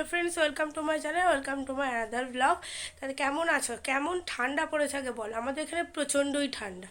Hello friends, welcome to my channel, welcome to my other blog তাহলে কেমন আছো? কেমন ঠান্ডা পড়েছে আগে বল? আমাদের এখানে প্রচণ্ডই ঠান্ডা।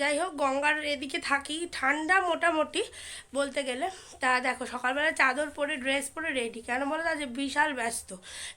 যাই হোক, গঙ্গার এদিকে থাকি। ঠান্ডা মোটামুটি বলতে গেলে। তা দেখো, সকালবেলা চাদর পরে ড্রেস পরে রেডি কেন বলো তা যে বিশাল ব্যস্ত।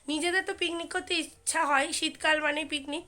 নিজেদের তো পিকনিক করতে ইচ্ছা হয়, শীতকাল মানে পিকনিক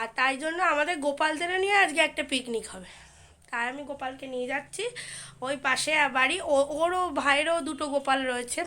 আর তাই জন্য আমাদের গোপালদের নিয়ে আজকে একটা পিকনিক হবে। তাই আমি গোপালকে নিয়ে যাচ্ছি। ওই পাশে বাড়ি ওরও ভাইয়েরও দুটো গোপাল রয়েছে।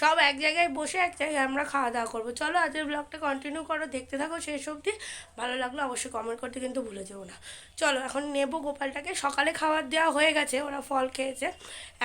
সব এক জায়গায় বসে এক জায়গায় আমরা খাওয়া দাওয়া করব। চলো আজকের ব্লগটা কন্টিনিউ করো, দেখতে থাকো শেষ অবধি। ভালো লাগল অবশ্যই কমেন্ট করতে কিন্তু ভুলে যেও না। চলো এখন নেব গোপালটাকে। সকালে খাবার দেওয়া হয়ে গেছে, ওরা ফল খেয়েছে।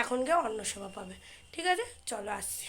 এখন গিয়ে অন্য সেবা পাবে। ঠিক আছে? চলো আসছি।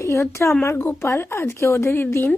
এই হচ্ছে আমার গোপাল। আজকে ওদেরই দিন।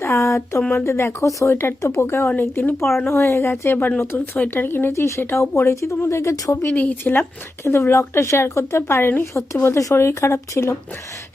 তা তোমাদের দেখো, সোয়েটার তো পোকে অনেক দিনই পরানো হয়ে গেছে। এবার নতুন সোয়েটার কিনেছি, সেটাও পরেছি। তোমাদেরকে ছবি দিয়েছিলাম, কিন্তু ব্লগটা শেয়ার করতে পারিনি। সত্যি বলতে শরীর খারাপ ছিল,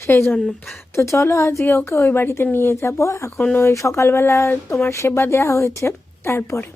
সেই জন্য। তো চলো আজকে ওকে ওই বাড়িতে নিয়ে যাব। এখন ওই সকালবেলা তোমার সেবা দেওয়া হয়েছে, তারপরে।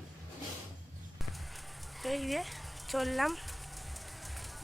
এই যে, চললাম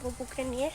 গপুকে নিয়ে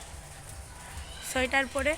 সোয়েটার পরে।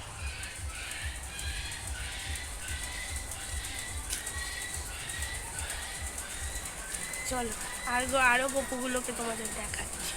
চলো, আর আরও গপুগুলোকে তোমাদের দেখাচ্ছি।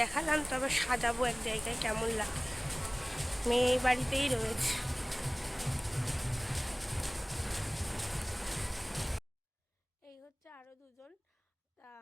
দেখালাম, তবে সাজাবো এক জায়গায়, কেমন লাগে। মেয়ে এই বাড়িতেই রয়েছে। এই হচ্ছে আরও দুজন। তা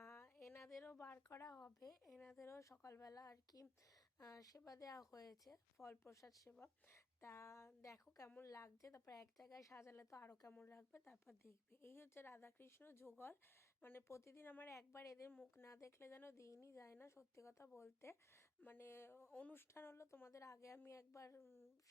এনাদেরও বার করা হবে। এনাদেরও সকালবেলা আর কি সেবা দেওয়া হয়েছে, ফল প্রসাদ সেবা। তা দেখো কেমন লাগছে। তারপর এক জায়গায় সাজালে তো আরও কেমন লাগবে, তারপর দেখবে। এই হচ্ছে রাধাকৃষ্ণ যুগল। মানে প্রতিদিন আমার একবার এদের মুখ না দেখলে যেন দিনই যায় না, সত্যি কথা বলতে। মানে অনুষ্ঠান হলো তোমাদের আগে আমি একবার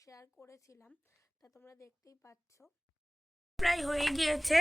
শেয়ার করেছিলাম। তা তোমরা দেখতেই পাচ্ছ। প্রায় হয়ে গিয়েছে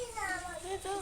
এই দেখো। এই তো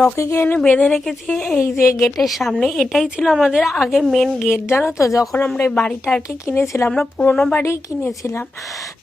রকিকে এনে বেঁধে রেখেছি, এই যে গেটের সামনে। এটাই ছিল আমাদের আগে মেন গেট জানো তো? যখন আমরা এই বাড়িটা আর কি কিনেছিলাম, আমরা পুরোনো বাড়িই কিনেছিলাম।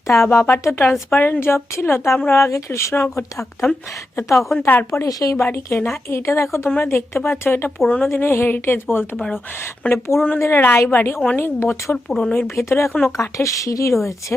তা বাবার তো ট্রান্সপারেন্ট জব ছিল, তা আমরা আগে কৃষ্ণনগর থাকতাম। তখন তারপরে সেই বাড়ি কেনা। এইটা দেখো তোমরা দেখতে পাচ্ছ, এটা পুরোনো দিনের হেরিটেজ বলতে পারো। মানে পুরোনো দিনের রায়বাড়ি, অনেক বছর পুরনো। এর ভেতরে এখনও কাঠের সিঁড়ি রয়েছে।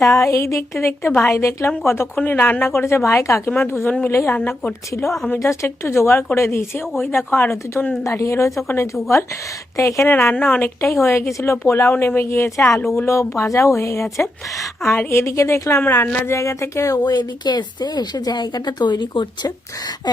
তা এই দেখতে দেখতে ভাই দেখলাম কতক্ষণই রান্না করেছে। ভাই কাকিমা দুজন মিলেই রান্না করছিল। আমি জাস্ট একটু জোগাড় করে দিয়েছি। ওই দেখো আরও দুজন দাঁড়িয়ে রয়েছে ওখানে জোগাড়। তো এখানে রান্না অনেকটাই হয়ে গেছিল। পোলাও নেমে গিয়েছে, আলুগুলো ভাজাও হয়ে গেছে। আর এদিকে দেখলাম রান্নার জায়গা থেকে ও এদিকে এসছে, এসে জায়গাটা তৈরি করছে।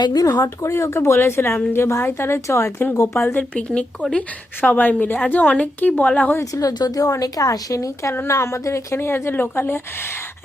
একদিন হট করেই ওকে বলেছিলাম যে, ভাই তাহলে চ, একদিন গোপালদের পিকনিক করি সবাই মিলে। আজ অনেককেই বলা হয়েছিল, যদিও অনেকে আসেনি। কেননা আমাদের এখানে আজ লোকালে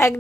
এক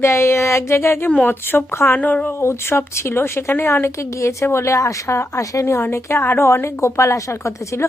এক জায়গায় আগে মৎস্যব খাওয়ানোর উৎসব ছিল, সেখানে অনেকে গিয়েছে বলে আসা আসেনি অনেকে আরও অনেক গোপাল আসার কথা ছিল।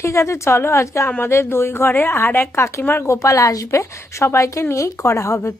ঠিক আছে, চলো আজকে আমাদের দুই ঘরে আর এক কাকিমার গোপাল আসবে, সবাইকে নিয়েই করা হবে।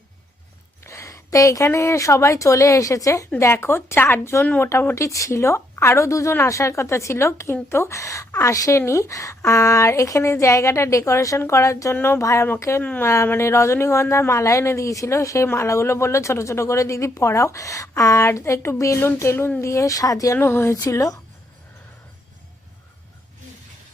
তো এখানে সবাই চলে এসেছে। দেখো, চারজন মোটামুটি ছিল। আরও দুজন আসার কথা ছিল, কিন্তু আসেনি। আর এখানে জায়গাটা ডেকোরেশন করার জন্য ভাই আমাকে মানে রজনীগন্ধার মালা এনে দিয়েছিল। সেই মালাগুলো বলল, ছোট ছোট করে দিদি পরাও। আর একটু বেলুন টেলুন দিয়ে সাজানো হয়েছিল।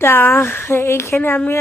তা এইখানে আমি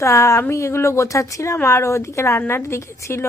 তা আমি এগুলো গোছাচ্ছিলাম, আর ওদিকে রান্নার দিকে ছিল।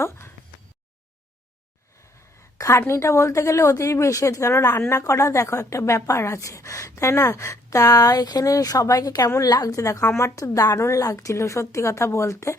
খাটনিটা বলতে গেলে ওদেরই বেশি হয়েছে কারণ রান্না করা দেখো একটা ব্যাপার আছে, তাই না? তা এখানে সবাইকে কেমন লাগছে? দেখো, আমার তো দারুণ লাগছিল সত্যি কথা বলতে,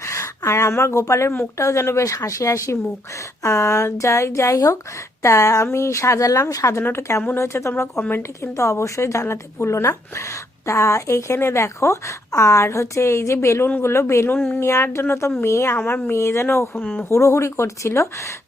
আর আমার গোপালের মুখটাও যেন বেশ হাসি হাসি মুখ। যাই যাই হোক, তা আমি সাজালাম, সাজানোটা কেমন হয়েছে তোমরা কমেন্টে কিন্তু অবশ্যই জানাতে ভুলো না। তা এইখানে দেখো, আর হচ্ছে এই যে বেলুনগুলো, বেলুন নেওয়ার জন্য তো মেয়ে, আমার মেয়ে যেন হুড়োহুড়ি করছিল।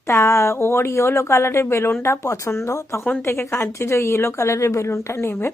তা ওর ইয়েলো কালারের বেলুনটা পছন্দ, তখন থেকে কাঁদছে যে ইয়েলো কালারের বেলুনটা নেবে।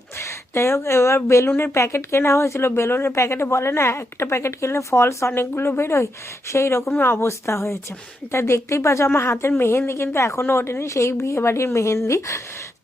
যাই হোক, এবার বেলুনের প্যাকেট কেনা হয়েছিল। বেলুনের প্যাকেটে বলে না, একটা প্যাকেট কিনলে ফলস অনেকগুলো বেরোয়, সেই রকমই অবস্থা হয়েছে। তা দেখতেই পাচ্ছ, আমার হাতের মেহেন্দি কিন্তু এখনও ওঠেনি, সেই বিয়েবাড়ির মেহেন্দি।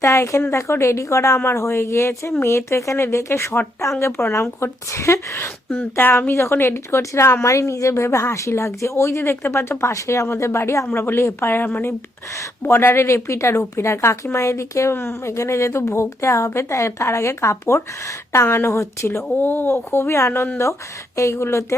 তা এখানে দেখো রেডি করা আমার হয়ে গিয়েছে। মেয়ে তো এখানে দেখে শর্টটা আগে প্রণাম করছে। তা আমি যখন এডিট করছিলাম, আমারই নিজের ভেবে হাসি লাগছে। ওই যে দেখতে পাচ্ছ, পাশেই আমাদের বাড়ি, আমরা বলি এপার মানে বর্ডারের এপিট আর ওপিট আর কাকিমা এদিকে এখানে যেহেতু ভোগ দেওয়া হবে, তাই তার আগে কাপড় টাঙানো হচ্ছিল। ও খুবই আনন্দ এইগুলোতে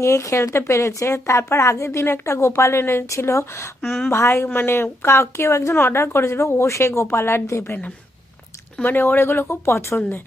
নিয়ে খেলতে পেরেছে। তারপর আগের দিন একটা গোপাল এনেছিল ভাই মানে কেউ একজন অর্ডার করেছিল, ও সে গোপাল আর দেবে না। মানে ওর এগুলো খুব পছন্দের।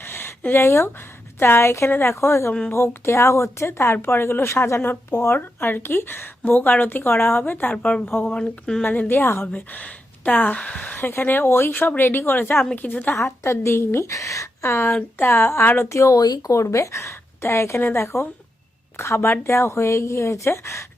যাই হোক তা এখানে দেখো ভোগ দেওয়া হচ্ছে। তারপর এগুলো সাজানোর পর আর কি ভোগ আরতি করা হবে, তারপর ভগবান মানে দেয়া হবে। তা এখানে ওই সব রেডি করেছে, আমি কিছুতে হাত টাত দিইনি তা আরতিও ওই করবে। তা এখানে দেখো, খাবার দেওয়া হয়ে গিয়েছে।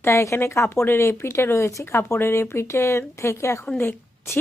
তা এখানে কাপড়ের এপিটে রয়েছে। কাপড়ের এপিটে থেকে এখন দেখছি,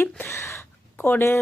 করে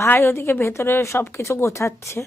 ভাই ওদিকে ভেতরে সব কিছু গোছাচ্ছে।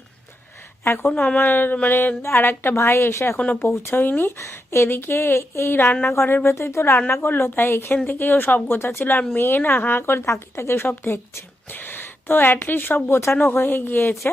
এখন আমার মানে আর একটা ভাই এসে এখনও পৌঁছয়নি। এদিকে এই রান্নাঘরের ভেতরে তো রান্না করল, তাই এখান থেকেই ও সব গোছাচ্ছিল আর মেয়ে না হাঁ করে তাকে তাকে সব দেখছে। তো অ্যাটলিস্ট সব গোছানো হয়ে গিয়েছে।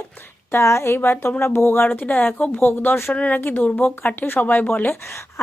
তা এইবার তোমরা ভোগ আরতিটা দেখো। ভোগ দর্শনে নাকি দুর্ভোগ কাটে, সবাই বলে।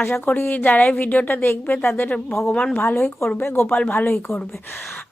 আশা করি যারা এই ভিডিওটা দেখবে, তাদের ভগবান ভালোই করবে, গোপাল ভালোই করবে।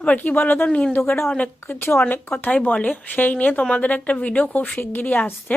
আবার কি বলো তো নিন্দুকেরা অনেক কিছু, অনেক কথাই বলে। সেই নিয়ে তোমাদের একটা ভিডিও খুব শিগগিরই আসছে।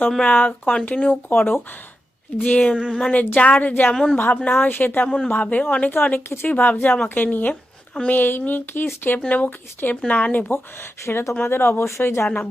তোমরা কন্টিনিউ করো। যে মানে যার যেমন ভাবনা হয়, সে তেমন ভাবে। অনেকে অনেক কিছুই ভাবছে আমাকে নিয়ে। আমি এই নিয়ে কি স্টেপ নেব, কি স্টেপ না নেব, সেটা তোমাদের অবশ্যই জানাব।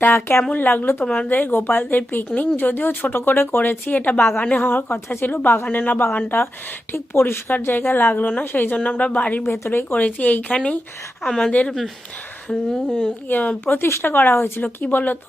তা কেমন লাগল তোমাদের গোপালদের পিকনিক যদিও ছোট করে করেছি এটা বাগানে হওয়ার কথা ছিল। বাগানে না বাগানটা ঠিক পরিষ্কার জায়গা লাগল না সেই জন্য আমরা বাড়ির ভেতরেই করেছি। এইখানেই আমাদের ইয়ে, প্রতিষ্ঠা করা হয়েছিল। কি বলো তো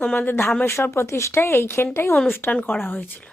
তোমাদের ধামেশ্বর প্রতিষ্ঠায় এইখানটাই অনুষ্ঠান করা হয়েছিল।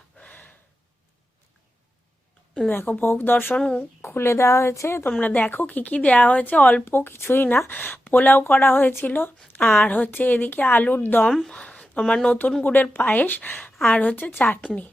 দেখো ভোগ দর্শন খুলে দেওয়া হয়েছে। তোমরা দেখো কি কি দেওয়া হয়েছে। অল্প কিছুই না, পোলাও করা হয়েছিল। আর হচ্ছে এদিকে আলুর দম, তোমার নতুন গুড়ের পায়েস, আর হচ্ছে চাটনি।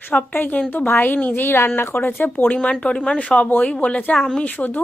সবটাই কিন্তু ভাই নিজেই রান্না করেছে, পরিমাণ টরিমাণ সব ওই বলেছে। আমি শুধু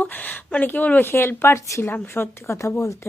মানে কি বলব, হেল্পার ছিলাম সত্যি কথা বলতে।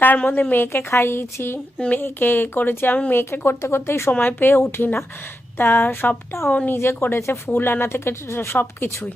তার মধ্যে মেয়েকে খাইয়েছি, মেয়েকে করেছি। আমি মেয়েকে করতে করতেই সময় পেয়ে উঠি না। তা সবটাও নিজে করেছে, ফুল আনা থেকে সব কিছুই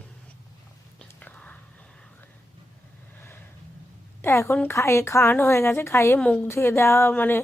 তা এখন খাইয়ে, খাওয়ানো হয়ে গেছে, খাইয়ে মুখ ধুয়ে দেওয়া মানে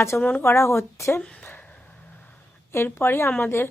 আচমন করা হচ্ছে। এরপরই আমাদের,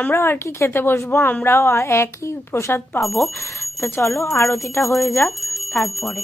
আমরাও আর কি খেতে বসবো, আমরাও একই প্রসাদ পাবো। তো চলো, আরতিটা হয়ে যাক, তারপরে।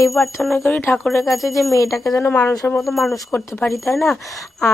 এই প্রার্থনা করি ঠাকুরের কাছে যে মেয়েটাকে যেন মানুষের মতো মানুষ করতে পারি, তাই না?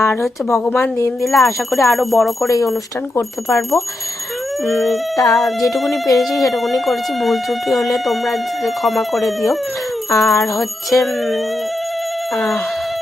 আর হচ্ছে ভগবান দিন দিলে আশা করি আরও বড় করে এই অনুষ্ঠান করতে পারব। তা যেটুকুনি পেরেছি সেটুকুনি করেছি, ভুল ত্রুটি হলে তোমরা ক্ষমা করে দিও। আর হচ্ছে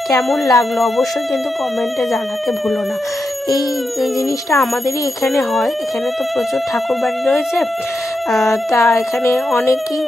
কেমন লাগল অবশ্যই কিন্তু কমেন্টে জানাতে ভুলো না। এই জিনিসটা আমাদেরই এখানে হয়। এখানে তো প্রচুর ঠাকুর বাড়ি রয়েছে। তা এখানে অনেকই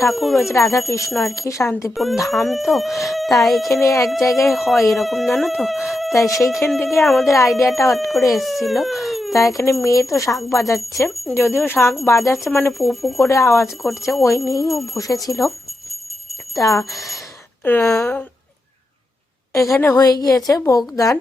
ঠাকুর রয়েছে। রাধা কৃষ্ণ আর কি, শান্তিপুর ধাম তো। তা এখানে এক জায়গায় হয় এরকম, জানো তো? তাই সেইখান থেকে আমাদের আইডিয়াটা হট করে এসেছিল। তা এখানে মেয়ে তো শাক বাজাচ্ছে। যদিও শাক বাজাচ্ছে মানে পু পু করে আওয়াজ করছে। ওই নিয়েই ও বসেছিল। তা এখানে হয়ে গিয়েছে ভোগদান।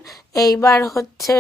এইবার হচ্ছে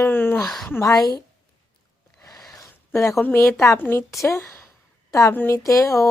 ভাই, দেখো মেয়ে তাপ নিচ্ছে। তাপ নিতে ও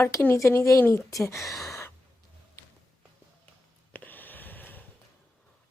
আর কি নিজে নিজেই নিচ্ছে।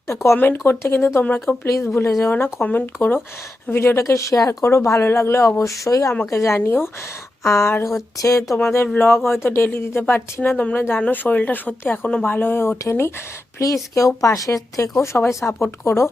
তা কমেন্ট করতে কিন্তু তোমরা কেউ প্লিজ ভুলে যেও না। কমেন্ট করো, ভিডিওটাকে শেয়ার করো, ভালো লাগলে অবশ্যই আমাকে জানিও। আর হচ্ছে তোমাদের ব্লগ হয়তো ডেলি দিতে পারছি না, তোমরা জানো শরীরটা সত্যি এখনও ভালো হয়ে ওঠেনি। প্লিজ কেউ পাশের থেকেও সবাই সাপোর্ট করো।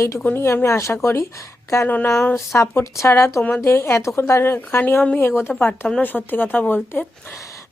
এইটুকুনি আমি আশা করি। কেননা সাপোর্ট ছাড়া তোমাদের এতক্ষণ তারখানিও আমি এগোতে পারতাম না, সত্যি কথা বলতে।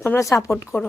তোমরা সাপোর্ট করো।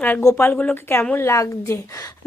আর গোপালগুলোকে কেমন লাগছে?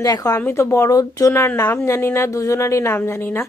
দেখো, আমি তো বড় জনার নাম জানি না, দুজনারই নাম জানি না।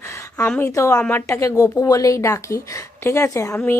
আমি তো আমারটাকে গোপু বলেই ডাকি, ঠিক আছে? আমি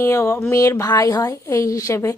মেয়ের ভাই হয় এই হিসেবে,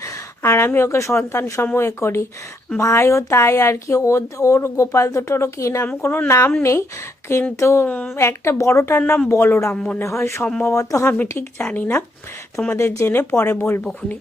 আর আমি ওকে সন্তান সময়ে করি। ভাইও তাই আর কি ওর গোপাল দুটোরও কী নাম? কোনো নাম নেই, কিন্তু একটা বড়টার নাম বলরাম মনে হয়, সম্ভবত আমি ঠিক জানি না। তোমাদের জেনে পরে বলব খুনি।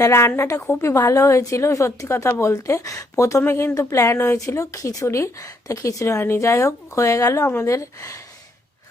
তা রান্নাটা খুবই ভালো হয়েছিল, সত্যি কথা বলতে। প্রথমে কিন্তু প্ল্যান হয়েছিল খিচুড়ি, তা খিচুড়ি হয়নি। যাই হোক, হয়ে গেল আমাদের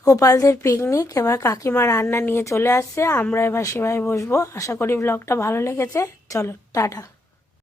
গোপালদের পিকনিক এবার কাকিমা রান্না নিয়ে চলে আসছে। আমরা এবার সেভাবে বসবো। আশা করি ব্লগটা ভালো লেগেছে। চলো, টাটা।